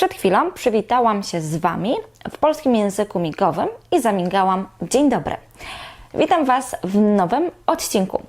Przed chwilą przywitałam się z Wami w polskim języku migowym i zamigałam Dzień dobry. Witam Was w nowym odcinku.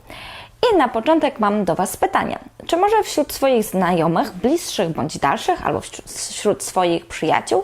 I na początek mam do Was pytanie. Czy może wśród swoich znajomych, bliższych bądź dalszych, albo wśród- swoich przyjaciół,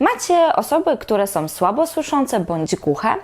macie osoby, które są słabo słyszące bądź głuche,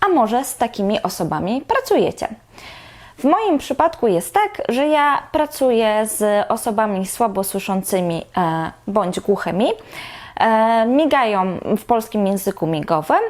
a może z takimi osobami pracujecie? W moim przypadku jest tak, że ja pracuję z osobami słabo słyszącymi e, bądź głuchymi. E, migają w polskim języku migowym.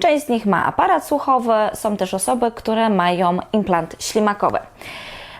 Część z nich ma aparat słuchowy, są też osoby, które mają implant ślimakowy.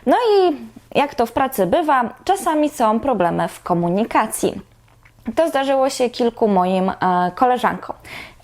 No i jak to w pracy bywa, czasami są problemy w komunikacji. To zdarzyło się kilku moim e, koleżankom.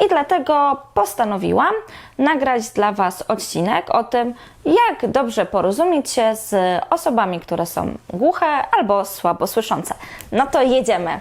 I dlatego postanowiłam nagrać dla Was odcinek o tym, jak dobrze porozumieć się z osobami, które są głuche albo słabo słyszące. No to jedziemy.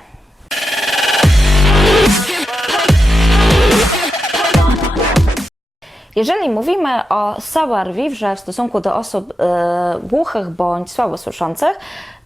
Jeżeli mówimy o savoir-vivre w stosunku do osób e, głuchych bądź słabo słyszących,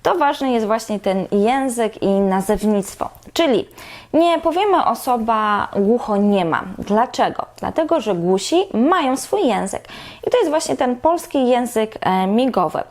to ważny jest właśnie ten język i nazewnictwo. Czyli nie powiemy osoba głucho nie ma. Dlaczego? Dlatego, że głusi mają swój język. I to jest właśnie ten polski język e, migowy.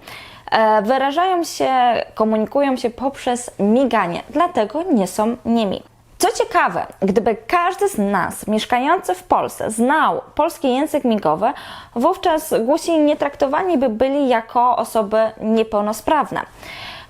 E, wyrażają się, komunikują się poprzez miganie, dlatego nie są niemi. Co ciekawe, gdyby każdy z nas mieszkający w Polsce znał polski język migowy, wówczas głusi nie traktowani by byli jako osoby niepełnosprawne.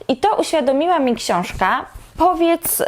I to uświadomiła mi książka Powiedz y,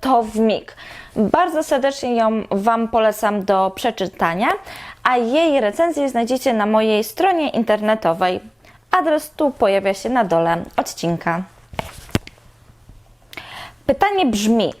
to w mig. Bardzo serdecznie ją Wam polecam do przeczytania, a jej recenzję znajdziecie na mojej stronie internetowej. Adres tu pojawia się na dole odcinka. Pytanie brzmi: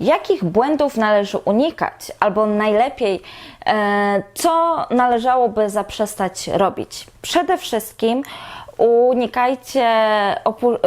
jakich błędów należy unikać, albo najlepiej, e, co należałoby zaprzestać robić? Przede wszystkim unikajcie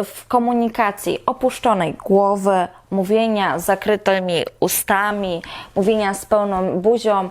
w komunikacji opuszczonej głowy, mówienia z zakrytymi ustami, mówienia z pełną buzią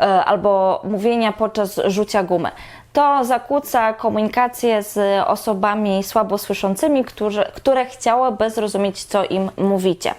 e, albo mówienia podczas rzucia gumy. To zakłóca komunikację z osobami słabo słyszącymi, którzy, które chciałyby zrozumieć, co im mówicie.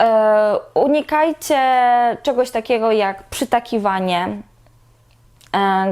E, unikajcie czegoś takiego jak przytakiwanie.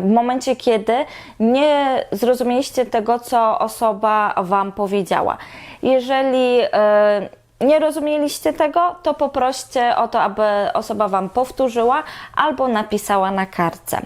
W momencie, kiedy nie zrozumieliście tego, co osoba Wam powiedziała. Jeżeli e, nie rozumieliście tego, to poproście o to, aby osoba Wam powtórzyła albo napisała na kartce.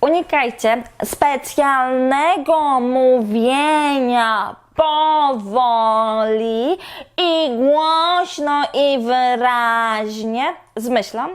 Unikajcie specjalnego mówienia powoli i głośno i wyraźnie z myślą,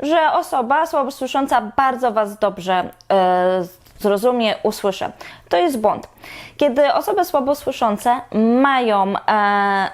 że osoba słabosłysząca bardzo Was dobrze e, zrozumie, usłyszy. To jest błąd. Kiedy osoby słabosłyszące mają e,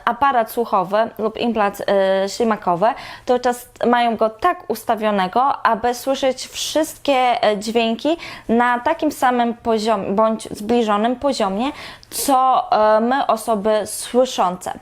aparat słuchowy lub implant e, ślimakowy, to czas mają go tak ustawionego, aby słyszeć wszystkie e, dźwięki na takim samym poziomie bądź zbliżonym poziomie, co e, my osoby słyszące.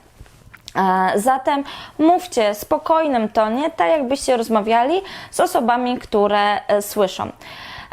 E, Zatem mówcie spokojnym tonie, tak jakbyście rozmawiali z osobami, które e, słyszą.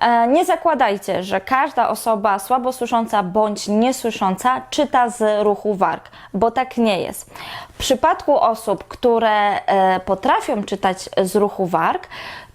E, Nie zakładajcie, że każda osoba słabo słysząca bądź niesłysząca czyta z ruchu warg, bo tak nie jest. W przypadku osób, które e, potrafią czytać z ruchu warg,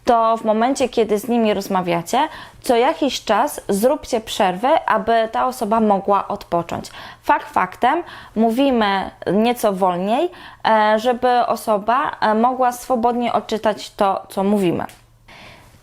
to w momencie, kiedy z nimi rozmawiacie, co jakiś czas zróbcie przerwy, aby ta osoba mogła odpocząć. Fakt faktem, mówimy nieco wolniej, e, żeby osoba mogła swobodnie odczytać to, co mówimy.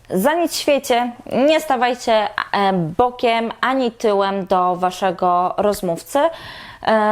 Za nic świecie. Nie stawajcie e, bokiem ani tyłem do waszego rozmówcy,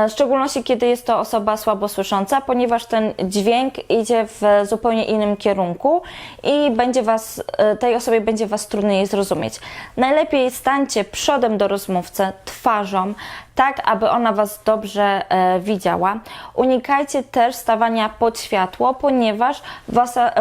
w szczególności kiedy jest to osoba słabo słysząca, ponieważ ten dźwięk idzie w zupełnie innym kierunku i będzie was, e, tej osobie będzie was trudniej zrozumieć. Najlepiej stańcie przodem do rozmówcy, twarzą, tak aby ona was dobrze e, widziała. Unikajcie też stawania pod światło, ponieważ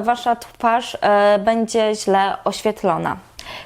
wasza, twarz e, będzie źle oświetlona.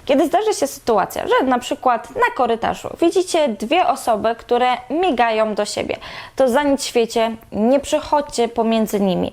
Kiedy zdarzy się sytuacja, że na przykład na korytarzu widzicie dwie osoby, które migają do siebie, to za nic świecie nie przechodźcie pomiędzy nimi.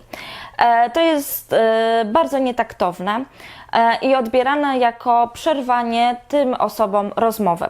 E, To jest e, bardzo nietaktowne e, i odbierane jako przerwanie tym osobom rozmowy.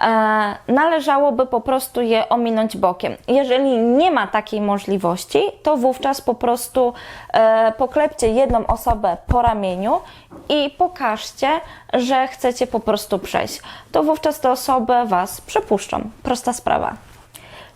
E, należałoby po prostu je ominąć bokiem. Jeżeli nie ma takiej możliwości, to wówczas po prostu e, poklepcie jedną osobę po ramieniu i pokażcie, że chcecie po prostu przejść. To wówczas te osoby Was przepuszczą. Prosta sprawa.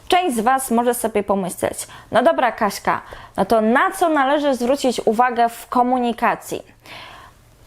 Część z Was może sobie pomyśleć, no dobra Kaśka, no to na co należy zwrócić uwagę w komunikacji?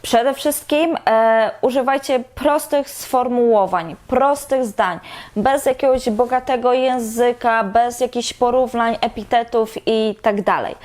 Przede wszystkim e, używajcie prostych sformułowań, prostych zdań, bez jakiegoś bogatego języka, bez jakichś porównań, epitetów i tak dalej.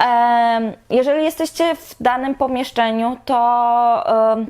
Em, jeżeli jesteście w danym pomieszczeniu, to em,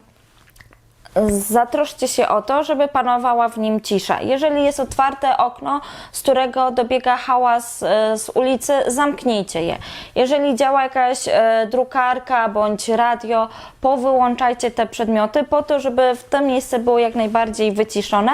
zatroszcie się o to, żeby panowała w nim cisza. Jeżeli jest otwarte okno, z którego dobiega hałas e, z ulicy, zamknijcie je. Jeżeli działa jakaś e, drukarka bądź radio, powyłączajcie te przedmioty po to, żeby w tym miejsce było jak najbardziej wyciszone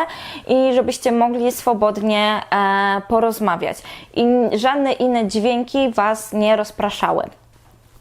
i żebyście mogli swobodnie e, porozmawiać. I żadne inne dźwięki Was nie rozpraszały.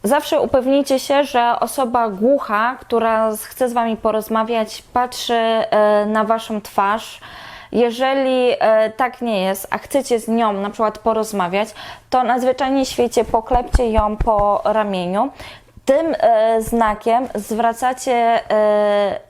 Zawsze upewnijcie się, że osoba głucha, która chce z Wami porozmawiać, patrzy e, na Waszą twarz. Jeżeli e, tak nie jest, a chcecie z nią na przykład porozmawiać, to na zwyczajnie świecie poklepcie ją po ramieniu. Tym e, znakiem zwracacie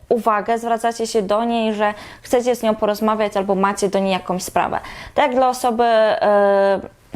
uwagę, zwracacie się do niej, że chcecie z nią porozmawiać albo macie do niej jakąś sprawę. Tak dla osoby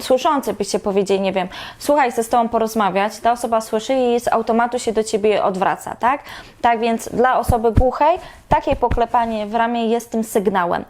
słyszący byście powiedzieli, nie wiem, słuchaj, chcę z Tobą porozmawiać, ta osoba słyszy i z automatu się do Ciebie odwraca, tak? Tak więc dla osoby głuchej takie poklepanie w ramię jest tym sygnałem.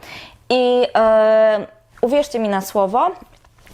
I e, uwierzcie mi na słowo,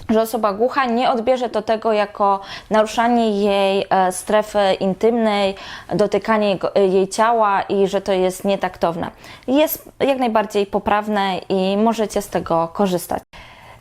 że osoba głucha nie odbierze do tego jako naruszanie jej e, strefy intymnej, dotykanie e, jej ciała i że to jest nietaktowne. Jest jak najbardziej poprawne i możecie z tego korzystać.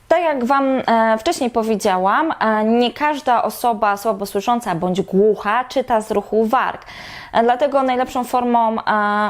Tak jak Wam e, wcześniej powiedziałam, e, nie każda osoba słabosłysząca bądź głucha czyta z ruchu warg. E, dlatego najlepszą formą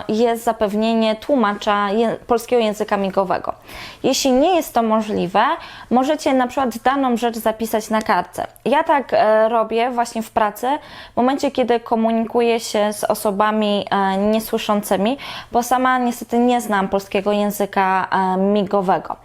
jest zapewnienie tłumacza polskiego języka migowego. Jeśli nie jest to możliwe, możecie na przykład daną rzecz zapisać na kartce. Ja tak robię właśnie w pracy, w momencie kiedy komunikuję się z osobami niesłyszącymi, bo sama niestety nie znam polskiego języka migowego.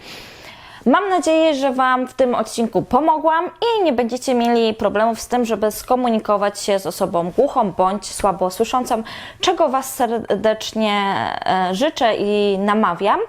Mam nadzieję, że Wam w tym odcinku pomogłam i nie będziecie mieli problemów z tym, żeby skomunikować się z osobą głuchą bądź słabo słyszącą, czego Was serdecznie e, życzę i namawiam.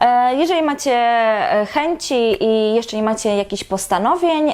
E, Jeżeli macie e, chęci i jeszcze nie macie jakichś postanowień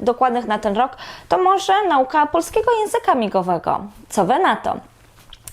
dokładnych na ten rok, to może nauka polskiego języka migowego. Co Wy na to?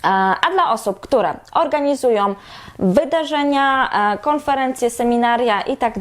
A a dla osób, które organizują wydarzenia, e, konferencje, seminaria i tak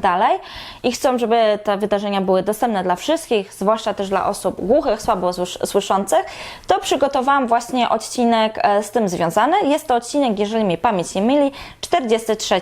i chcą, żeby te wydarzenia były dostępne dla wszystkich, zwłaszcza też dla osób głuchych, słabo słysz- słyszących, to przygotowałam właśnie odcinek e, z tym związany. Jest to odcinek, jeżeli mnie pamięć nie myli, 43.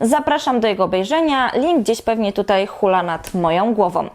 Zapraszam do jego obejrzenia. Link gdzieś pewnie tutaj hula nad moją głową.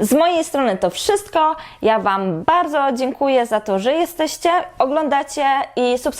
Z mojej strony to wszystko. Ja Wam bardzo dziękuję za to, że jesteście, oglądacie i subskrybujecie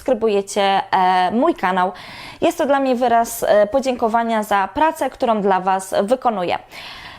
e, mój kanał. Jest to dla mnie wyraz e, podziękowania za pracę, którą dla Was wykonuję.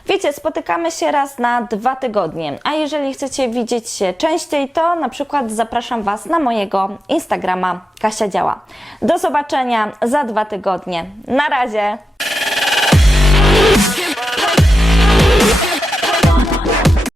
Wiecie, spotykamy się raz na dwa tygodnie, a jeżeli chcecie widzieć się częściej, to na przykład zapraszam Was na mojego Instagrama Kasia Działa. Do zobaczenia za dwa tygodnie. Na razie!